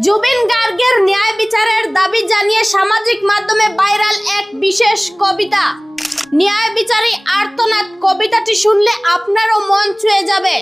জুবিন গার্গের ন্যায় বিচারের দাবি জানিয়ে সামাজিক মাধ্যমে ভাইরাল এক বিশেষ কবিতা। ন্যায় বিচারী আর্তনাদ, কবিতাটি শুনলে আপনারও মন ছুঁয়ে যাবে।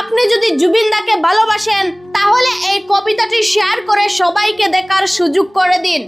আপনি যদি জুবিনদাকে ভালোবাসেন, তাহলে এই কবিতাটি শেয়ার করে সবাইকে দেখার সুযোগ করে দিন।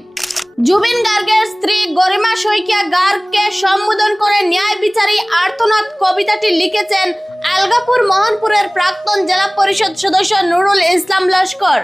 জুবিন গার্গের স্ত্রী গরিমা শইকিয়া গার্গকে সম্বোধন করে ন্যায় বিচারী আর্তনাদ কবিতাটি লিখেছেন আলগাপুর মোহনপুরের প্রাক্তন জেলা পরিষদ সদস্য নুরুল ইসলাম লস্কর।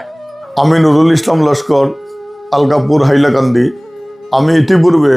আমি নুরুল ইসলাম লস্কর, আলকাপুর, হাইলাকান্দি। আমি ইতিপূর্বে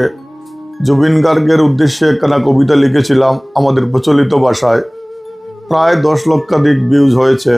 জুবিন গার্গের উদ্দেশ্যে একখানা কবিতা লিখেছিলাম আমাদের প্রচলিত ভাষায়। প্রায় দশ লক্ষাধিক ভিউজ হয়েছে।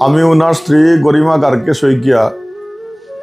আমি ওনার স্ত্রী গরিমা গার্গকে শইকিয়া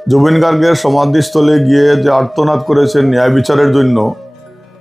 জুবিন গার্গের সমাধিস্থলে গিয়ে যে আর্তনাদ করেছেন ন্যায় বিচারের জন্য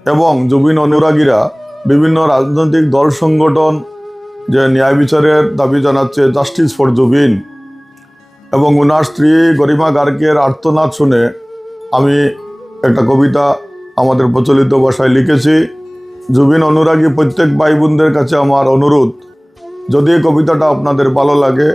এবং জুবিন অনুরাগীরা বিভিন্ন রাজনৈতিক দল সংগঠন যে ন্যায় বিচারের দাবি জানাচ্ছে জাস্টিস ফর জুবিন এবং ওনার স্ত্রী গরিমা গার্গের আর্তনাদ শুনে আমি একটা কবিতা আমাদের প্রচলিত ভাষায় লিখেছি। জুবিন অনুরাগী প্রত্যেক ভাই বোনদের কাছে আমার অনুরোধ। যদি এই কবিতাটা আপনাদের ভালো লাগে,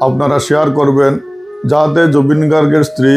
আপনারা শেয়ার করবেন যাতে জুবিন গার্গের স্ত্রী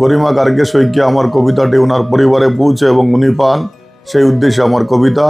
গরিমা গার্গে সৈকে আমার কবিতাটি ওনার পরিবারে পৌঁছে এবং উনি পান সেই উদ্দেশ্যে আমার কবিতা।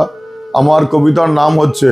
আমার কবিতার নাম হচ্ছে,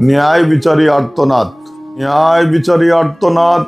ন্যায় বিচারী আর্তনাদ। ন্যায় বিচারী আর্তনাদ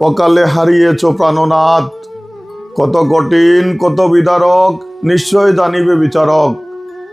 অকালে হারিয়েছ প্রাণনাথ। কত কঠিন, কত বিদারক, নিশ্চয় জানিবে বিচারক।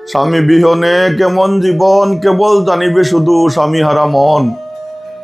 স্বামী বিহনে কেমন জীবন, কেবল জানিবে শুধু স্বামী হারা মন।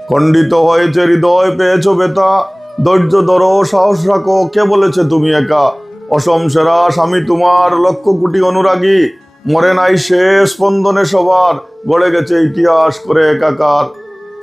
খণ্ডিত হয়েছে হৃদয়, পেয়েছ বেতা। ধৈর্য ধরো, সাহস রাখো, কে বলেছে তুমি একা? অসম সেরা স্বামী তোমার, লক্ষ কোটি অনুরাগী। মরে নাই সে, স্পন্দনে সবার। গড়ে গেছে ইতিহাস করে একাকার।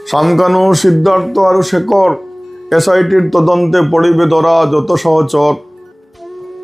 সামকানু সিদ্ধার্থ আরও শেখর। এসআইটির তদন্তে পড়িবে ধরা যত সহচর।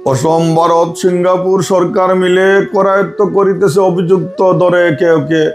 অসম, ভারত, সিঙ্গাপুর সরকার মিলে করায়ত্ত করিতেছে অভিযুক্ত দরে কেউ কে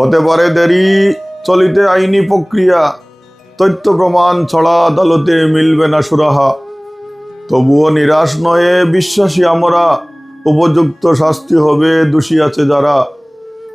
হতে পারে দেরি, চলিতে আইনি প্রক্রিয়া, তথ্য প্রমাণ ছড়া আদালতে মিলবে না সুরাহা। তবুও নিরাশ নয়ে বিশ্বাসী আমরা, উপযুক্ত শাস্তি হবে দোষী আছে যারা।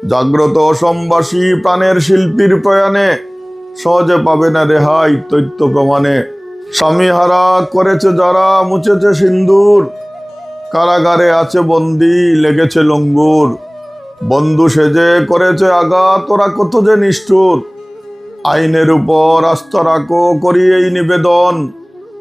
জাগ্রত অসমবাসী প্রাণের শিল্পীর প্রয়াণে সহজে পাবে না রেহাই তথ্য প্রমাণে। স্বামী হারা করেছে যারা, মুছেছে সিন্দুর। কারাগারে আছে বন্দি, লেগেছে লঙ্গুর। বন্ধু সেজে করেছে আঘাত তোরা কত যে নিষ্ঠুর। আইনের উপর আস্থা রাখো, করি এই নিবেদন।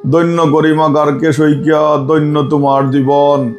দৈন্য গরিমাগারকে সৈকিয়া দৈন্য তোমার জীবন।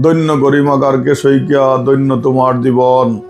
দৈন্য গরিমাগারকে সৈকিয়া দৈন্য তোমার জীবন।